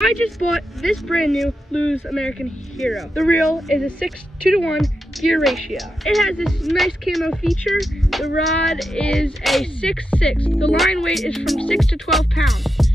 I just bought this brand new Lew's American Hero. The reel is a 6 2 to 1 gear ratio. It has this nice camo feature. The rod is a 6 6. The line weight is from 6 to 12 pounds.